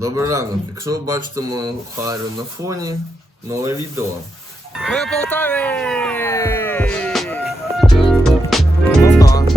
Добрий ранок. Якщо ви бачите мою харю на фоні, нове відео. Ми в Полтаві! Так.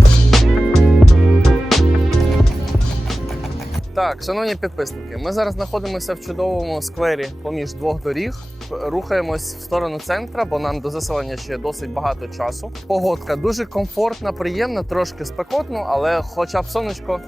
Так, шановні підписники, ми зараз знаходимося в чудовому сквері поміж двох доріг. Рухаємось в сторону центра, бо нам до заселення ще досить багато часу. Погодка дуже комфортна, приємна, трошки спекотно, але хоча б сонечко.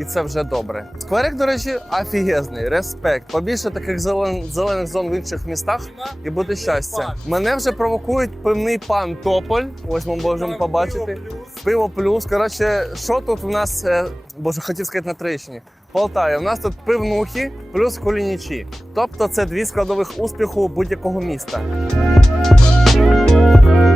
І це вже добре. Скверик, до речі, офігезний, респект. Побільше таких зелен... зелених зон в інших містах і буде щастя. Мене вже провокують пивний пан Тополь. Ось ми можемо побачити. Пиво плюс. Коротше, що тут у нас, е, боже, хотів сказати на Трищині. Полтаві. У нас тут пивнухи плюс кулінічі. Тобто це дві складових успіху будь-якого міста.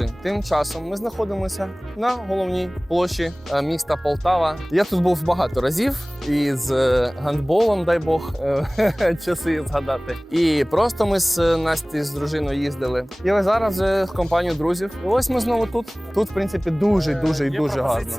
Друзі, тим часом ми знаходимося на головній площі е, міста Полтава. Я тут був багато разів і з е, гандболом, дай Бог, е, часи згадати. І просто ми з Насті з дружиною їздили. І ось зараз з компанією друзів. І ось ми знову тут. Тут, в принципі, дуже, дуже і дуже гарно.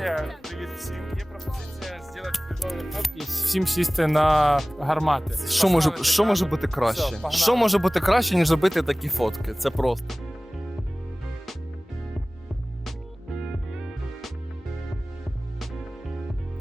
Привіт всім. Є пропозиція зробити крижові фотки і всім сісти на гармати. Що може, що може бути краще? Що може бути краще, ніж робити такі фотки? Це просто.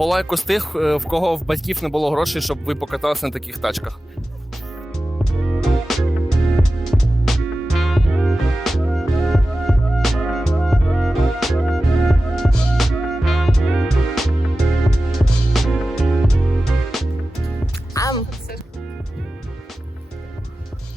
По лайку з тих, е, в кого в батьків не було грошей, щоб ви покаталися на таких тачках.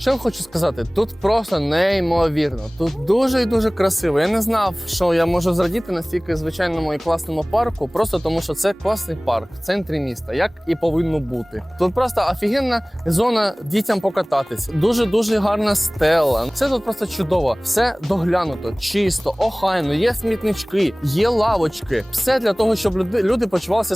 Що хочу сказати? Тут просто неймовірно. Тут дуже і дуже красиво. Я не знав, що я можу зрадіти настільки звичайному і класному парку, просто тому що це класний парк в центрі міста, як і повинно бути. Тут просто офігенна зона дітям покататись. Дуже дуже гарна стела. Все тут просто чудово. Все доглянуто, чисто, охайно. Є смітнички, є лавочки. Все для того, щоб люди, люди почувалися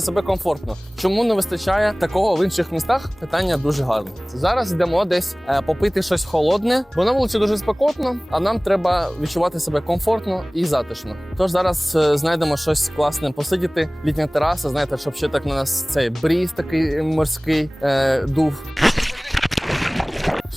себе комфортно. Чому не вистачає такого в інших містах? Питання дуже гарне. Зараз йдемо десь е, попити щось холодне, бо на вулиці дуже спекотно, а нам треба відчувати себе комфортно і затишно. Тож зараз е, знайдемо щось класне посидіти. Літня тераса, знаєте, щоб ще так на нас цей бріз такий морський е, дув.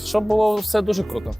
Щоб було все дуже круто.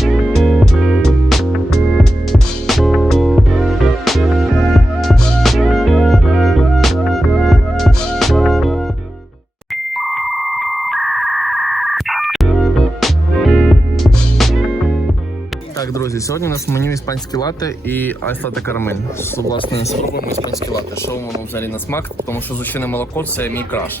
Сьогодні у нас в меню іспанські лати і альфа та карамель. Власне, спробуємо іспанські лати. Що воно взагалі на смак, тому що зущене молоко це мій краш.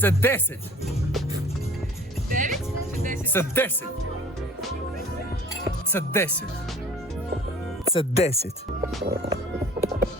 Це 10! 9 чи 10? Це 10! Це 10! Це 10!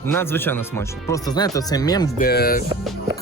Надзвичайно смачно. Просто знаєте, цей мем, де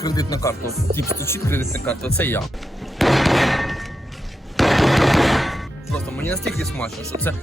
кредитну карту, тип стучить кредитну карту, це я. Мені настільки смачно, що це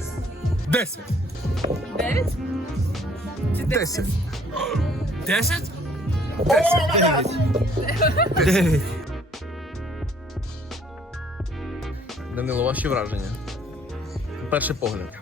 10! 9? Чи 10. 10? 10. 9. 9. Данило, ваші враження. Перший погляд.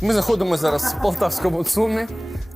Ми знаходимося зараз в полтавському ЦУМі.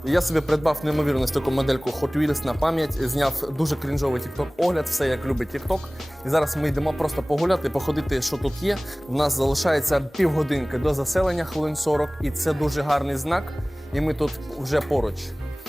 Я собі придбав неймовірну ось таку модельку Hot Wheels на пам'ять, зняв дуже крінжовий TikTok огляд, все як любить TikTok. І зараз ми йдемо просто погуляти, походити, що тут є. У нас залишається півгодинки до заселення, хвилин 40, і це дуже гарний знак. І ми тут вже поруч.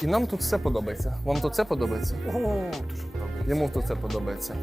І нам тут все подобається. Вам тут все подобається? О, дуже подобається. Йому тут це подобається.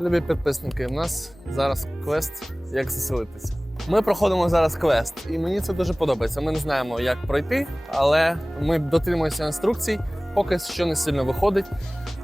Любі підписники, у нас зараз квест, як заселитися. Ми проходимо зараз квест, і мені це дуже подобається. Ми не знаємо, як пройти, але ми дотримуємося інструкцій. поки що не сильно виходить.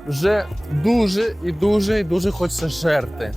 Вже дуже і дуже і дуже хочеться жерти.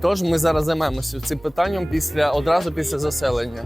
Тож ми зараз займаємося цим питанням після одразу після заселення.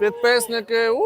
Підписники! у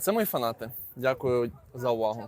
Це мої фанати. Дякую за увагу.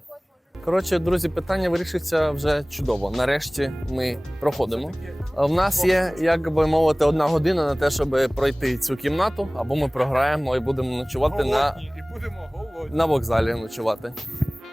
Коротше, друзі, питання вирішується вже чудово. Нарешті ми проходимо. В нас є, як би мовити, одна година на те, щоб пройти цю кімнату, або ми програємо і будемо ночувати на, і будемо голодні. на вокзалі ночувати.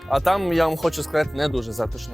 А там я вам хочу сказати, не дуже затишно.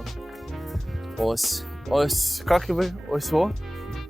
Ось. Ось, як ви? Ось о.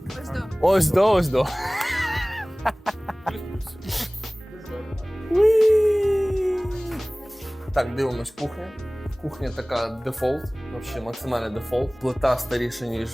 Ось до. Ось до, ось до. Так, дивимось кухня. Кухня така дефолт, взагалі максимальний дефолт. Плита старіша, ніж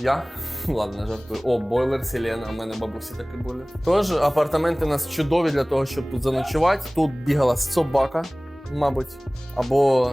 я. Ладно, жартую. О, бойлер Селена, у мене бабусі такі були. Тож апартаменти у нас чудові для того, щоб тут заночувати. Тут бігала собака, мабуть, або,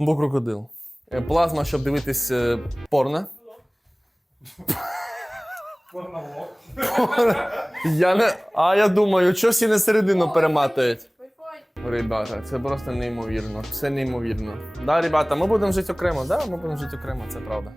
або крокодил. Е, Плазма, щоб дивитись е, порно. Я не. А я думаю, що всі на середину перематують. Ребята, це просто неймовірно. Це неймовірно. Да, ребята, ми будемо жити окремо. Да, ми будемо жити окремо, це правда.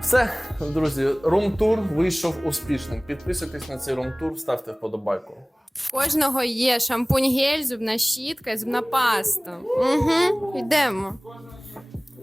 Все, друзі, рум-тур вийшов успішним. Підписуйтесь на цей рум-тур, ставте вподобайку. В Кожного є шампунь гель, зубна щітка і зубна паста. Угу, йдемо.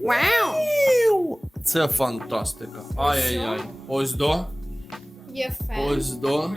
Вау! Це фантастика. Ай-яй-яй. Ось до, Є фен. ось до,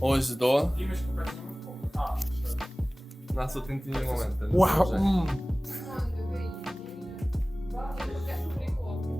ось до. У нас тут інтимні моменти. Вау!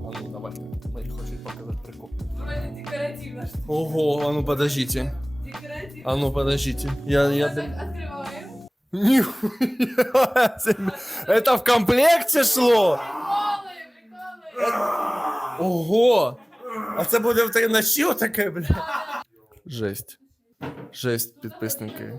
А ну давайте. Мені хочуть показати прикол. Декоративно. Ого, а ну подождите. Декоративно. А ну подождите. Я, я... Откриваємо. Нихуя себе. Это в комплекте шло? Приколи, приколи. Ого! А це буде в три ночі таке, бля. Жесть. Жесть, підписники.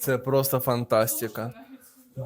Це просто фантастика.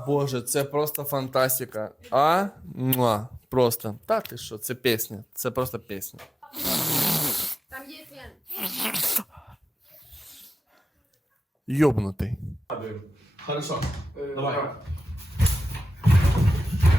Боже, це просто фантастика. А? Муа. Просто. Та ти що, це пісня. Це просто пісня. Там є фен. Йобнутий. Хорошо. Давай.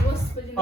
Господи,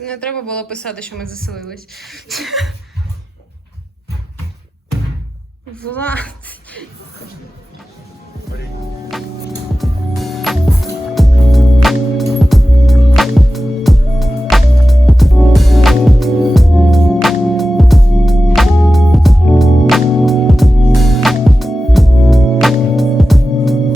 Не треба було писати, що ми заселились. Влад. Опа,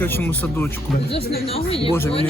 Дитячому садочку. Боже, він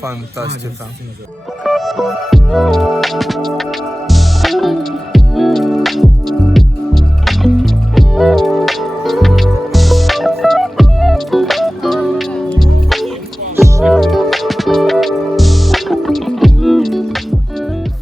Фантастика.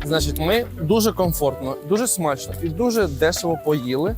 Значить, ми дуже комфортно, дуже смачно і дуже дешево поїли.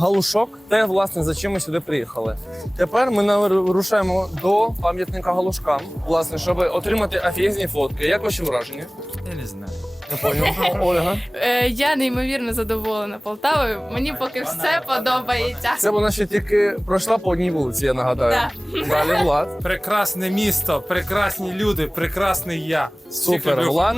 Галушок, те, власне, за чим ми сюди приїхали. Тепер ми рушаємо до пам'ятника галушкам, власне, щоб отримати офігезні фотки. Як ваші враження? Я не знаю. Не поняв. Ольга. Е, я неймовірно задоволена Полтавою. Мені поки все подобається. Це вона ще тільки пройшла по одній вулиці, я нагадаю. Далі Влад. Прекрасне місто, прекрасні люди, прекрасний я. Супер. люблю. Влад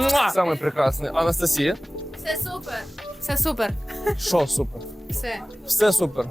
саме прекрасний. Анастасія. Все супер. Все супер. Що супер? Все. Все супер.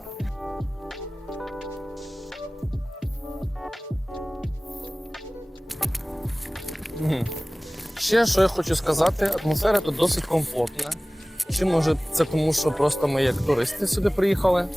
Ще що я хочу сказати, атмосфера тут досить комфортна. Чи може це тому, що просто ми як туристи сюди приїхали?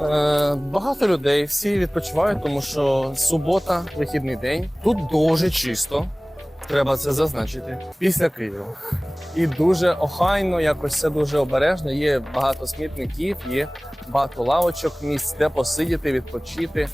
Е, багато людей, всі відпочивають, тому що субота, вихідний день. Тут дуже чисто. Треба це зазначити. Після Києва. І дуже охайно, якось все дуже обережно. Є багато смітників, є багато лавочок, місць, де посидіти, відпочити.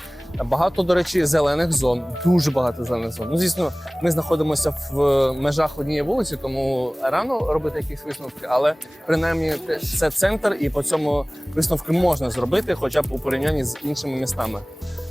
Багато, до речі, зелених зон, дуже багато зелених зон. Ну, звісно, ми знаходимося в межах однієї вулиці, тому рано робити якісь висновки, але принаймні це центр, і по цьому висновки можна зробити, хоча б у порівнянні з іншими містами.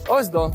Ось до.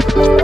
Так,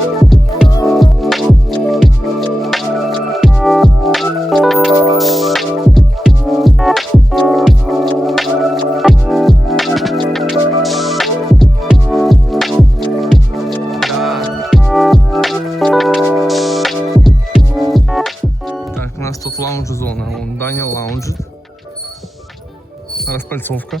Розпальцовка.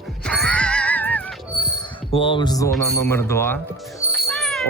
лаунж зона номер 2.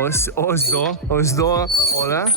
Ось ось до. Ось до. Оля.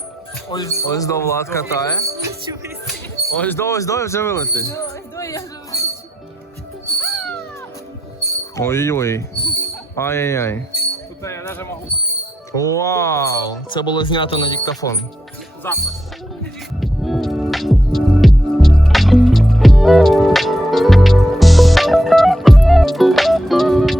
Ось, до Влад катає. Ось до, ось до вже вилетить. Ой-ой. Ай-яй-яй. Вау! Це було знято на диктофон. завтра.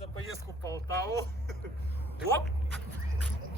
За поїздку в Полтаву? Оп!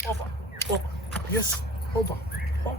Опа! Опа! Єс! Опа! Оп!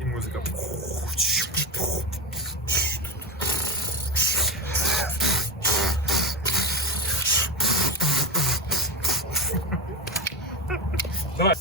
І музика. Давай.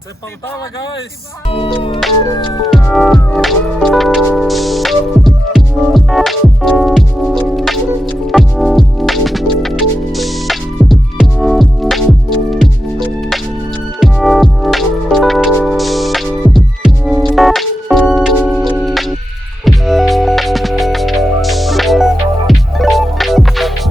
Це Полтава, гайс! Е,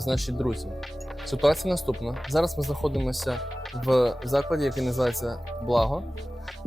Значить, друзі, ситуація наступна. Зараз ми знаходимося в закладі, який називається Благо.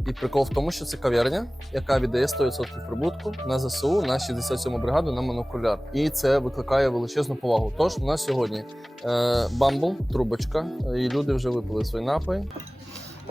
І прикол в тому, що це кав'ярня, яка віддає 100% прибутку на ЗСУ на 67-му бригаду на монокуляр. І це викликає величезну повагу. Тож у нас сьогодні е, бамбл, трубочка, і люди вже випили свої напої.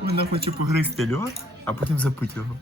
Вона хоче погризти льод, а потім запити його.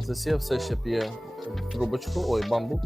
Засія все ще п'є трубочку, ой, бамбл.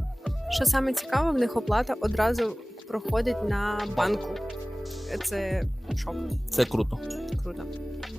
Що саме цікаве, в них оплата одразу проходить на банку. Це шок. Це круто. Круто.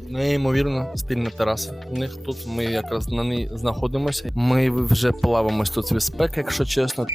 Неймовірно, стильна тераса. У них тут ми якраз на ній знаходимося. Ми вже плавимось тут від спеки, якщо чесно.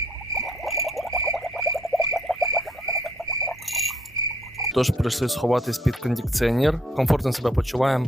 Тож прийшли сховатись під кондиціонер. Комфортно себе почуваємо.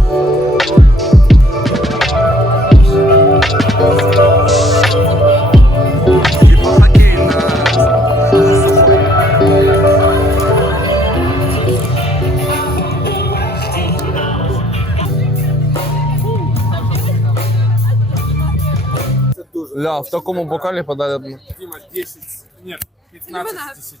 Ля, в такому бокалі подали. Дима, 10, нет, 15 с 10.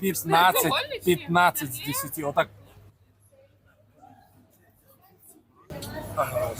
15, 15 с 10, вот так.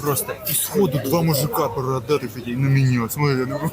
Просто із сходу два мужика бородатих такий на смотри, ну.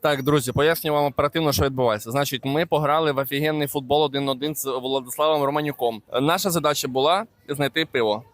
Так, друзі, поясню вам оперативно, що відбувається. Значить, ми пограли в офігенний футбол 1-1 з Владиславом Романюком. Наша задача була знайти пиво.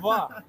Два.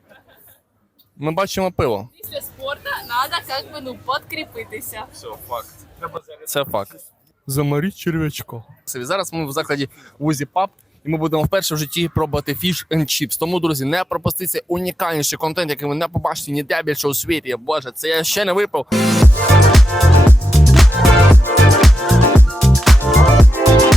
Ми бачимо пиво. Після спорту треба як би ну підкріпитися. Все, факт. Це факт. Замаріть черв'ячко. Зараз ми в закладі Вузі Паб, і ми будемо вперше в житті пробувати фіш and чіпс. Тому, друзі, не пропустіть цей унікальніший контент, який ви не побачите ніде більше у світі. Боже, це я ще не випив.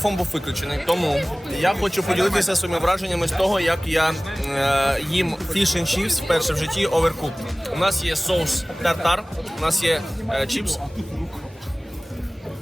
Мікрофон був виключений, тому я хочу поділитися своїми враженнями з того, як я е, їм фіш and чіпс вперше в житті оверкук. У нас є соус тартар, у нас є е, чіпс,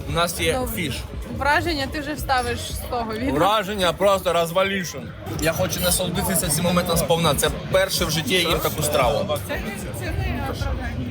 у нас є фіш. Враження ти вже ставиш з того відео. Враження просто розвалішен. Я хочу насолодитися цим моментом сповна. Це перше в житті я їм таку страву. Це не це не оправдання.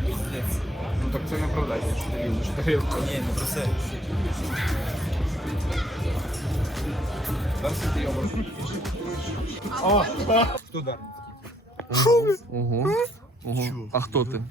Ну так це не оправдання, що ти любиш тарілку. Ні, не про це. Угу. Угу. А хто ти?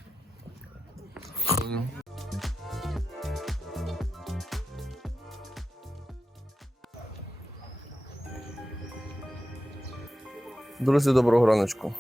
Друзі, доброго раночку.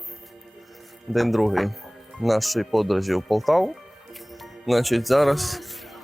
День другий нашої подорожі у Полтаву. Значить, зараз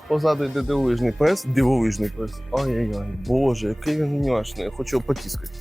позаду йде дивовижний пес. Дивовижний пес. Ай-яй-яй, боже, який він няшний. Я хочу його потіскати.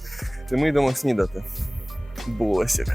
І ми йдемо снідати. Босик.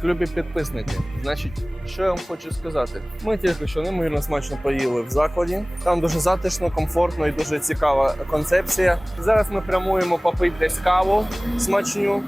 Так, любі підписники. Значить, що я вам хочу сказати? Ми тільки що неймовірно смачно поїли в закладі. Там дуже затишно, комфортно і дуже цікава концепція. Зараз ми прямуємо попити десь каву смачню.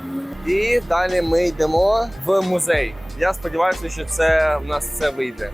І далі ми йдемо в музей. Я сподіваюся, що це в нас все вийде.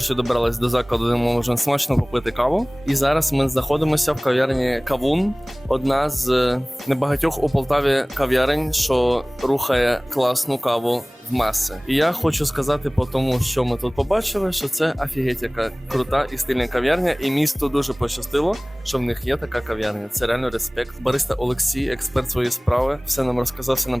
Нарешті добрались до закладу, де ми можемо смачно попити каву. І зараз ми знаходимося в кав'ярні Кавун, одна з небагатьох у Полтаві кав'ярень, що рухає класну каву в маси. І я хочу сказати по тому, що ми тут побачили, що це офігеть яка крута і стильна кав'ярня, і місту дуже пощастило, що в них є така кав'ярня. Це реально респект. Бариста Олексій, експерт своєї справи, все нам розказав, все нам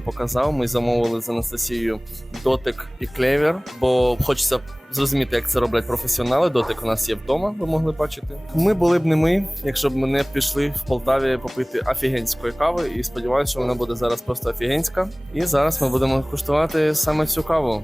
показав. Ми замовили з Анастасією дотик і клевер, бо хочеться зрозуміти, як це роблять професіонали. Дотик у нас є вдома, ви могли бачити. Ми були б не ми, якщо б ми не пішли в Полтаві попити офігенської кави. І сподіваюся, що вона буде зараз просто офігенська. І зараз ми будемо куштувати саме цю каву.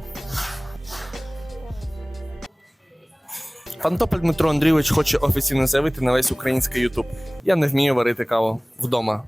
Пан Тополь Дмитро Андрійович хоче офіційно заявити на весь український Ютуб. Я не вмію варити каву вдома.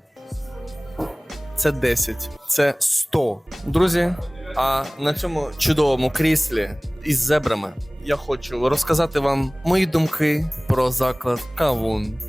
Це 10, це 100. Друзі, а на цьому чудовому кріслі із зебрами я хочу розказати вам мої думки про заклад Кавун.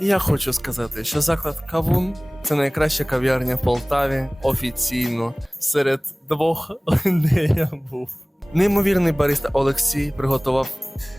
Я хочу сказати, що заклад Кавун це найкраща кав'ярня в Полтаві офіційно серед двох, де я був. Неймовірний бариста Олексій приготував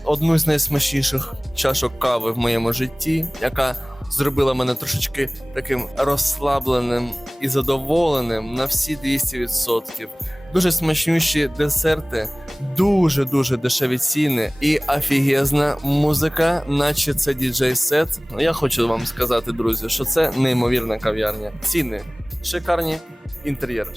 одну з найсмачніших чашок кави в моєму житті, яка зробила мене трошечки таким розслабленим і задоволеним на всі 200%. Дуже смачнющі десерти, дуже дуже дешеві ціни і офігезна музика, наче це діджей сет. Я хочу вам сказати, друзі, що це неймовірна кав'ярня. Ціни шикарні. Інтер'єр,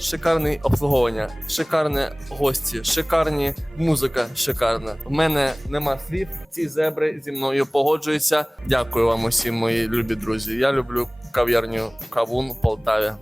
шикарне обслуговування, шикарні гості, шикарні музика, шикарна. В мене нема слів. Ці зебри зі мною погоджуються. Дякую вам усім, мої любі друзі. Я люблю кав'ярню Кавун в Полтаві.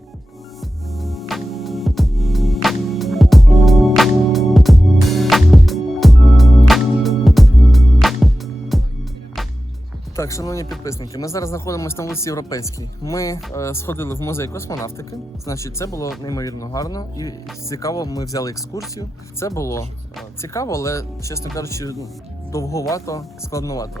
Так, шановні підписники, ми зараз знаходимося на вулиці Європейській. Ми е, сходили в музей космонавтики. Значить, це було неймовірно гарно і цікаво. Ми взяли екскурсію. Це було е, цікаво, але чесно кажучи, ну, довговато, складновато.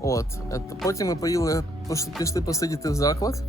От Е, потім ми поїли, пішли, посидіти в заклад,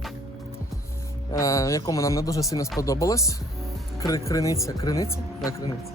е, якому нам не дуже сильно сподобалось. Кри, криниця, криниця? Да, криниця.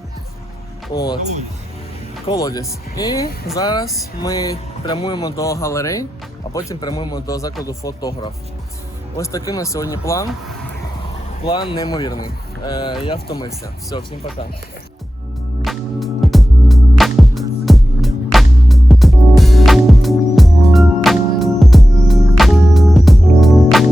От колодязь. І зараз ми прямуємо до галерей, а потім прямуємо до закладу фотограф. Ось такий на сьогодні план. План неймовірний. Е, я втомився. Все, всім пока.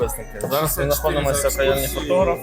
Підписники, зараз ми знаходимося в кав'ярні фотограф.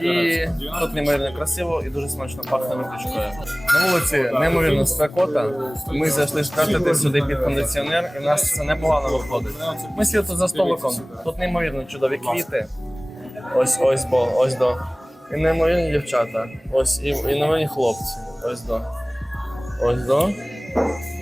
І тут неймовірно красиво і дуже смачно пахне випічкою. На вулиці неймовірно спекота. Ми зайшли шкатити сюди під кондиціонер, і в нас це непогано виходить. Ми сіли тут за столиком. Тут неймовірно чудові квіти. Ось ось бо, ось до. І неймовірні дівчата. Ось і, і неймовірні хлопці. Ось до. Ось до.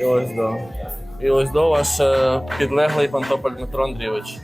І ось до. І ось до ваш е, підлеглий пан Тополь Дмитро Андрійович.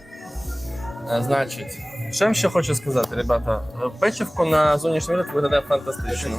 Е, Значить, що я ще хочу сказати, ребята. Е, Печивко на зовнішній вигляд виглядає фантастично.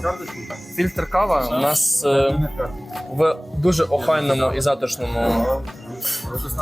Фільтр кава у нас е, в дуже охайному і затишному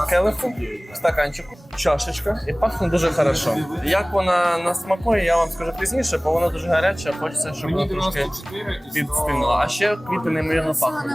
келиху, стаканчику, чашечка і пахне дуже хорошо. Як вона насмакує, я вам скажу пізніше, бо вона дуже гаряча, хочеться, щоб вона трошки підстинула. А ще квіти неймовірно пахнуть.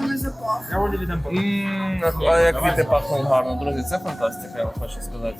М, А як квіти пахнуть гарно, друзі, це фантастика, я вам хочу сказати.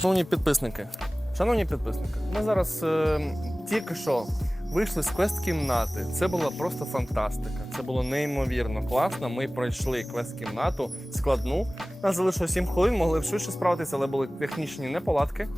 Шановні підписники, шановні підписники, ми зараз е, тільки що вийшли з квест-кімнати. Це була просто фантастика. Це було неймовірно класно. Ми пройшли квест-кімнату складну. Нас залишило 7 хвилин, могли б швидше справитися, але були технічні неполадки.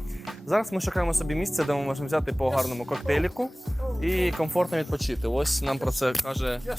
Зараз ми шукаємо собі місце, де ми можемо взяти по гарному коктейліку і комфортно відпочити. Ось нам про це каже е,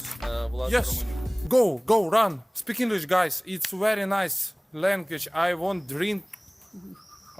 Влад Yes. Романюк. Go, go, run. Speak English, guys. It's very nice language. I won't drink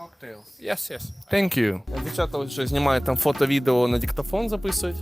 cocktails. Yes, yes. Thank you. Дівчата ось що знімають там фото-відео на диктофон записують.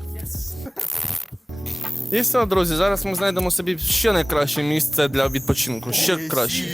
І все, друзі, зараз ми знайдемо собі ще найкраще місце для відпочинку. Ще краще.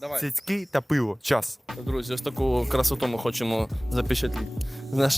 Давай. Цицьки та пиво. Час. Друзі, ось таку красоту ми хочемо запечатліти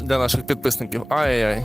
для наших підписників. Ай-яй-яй.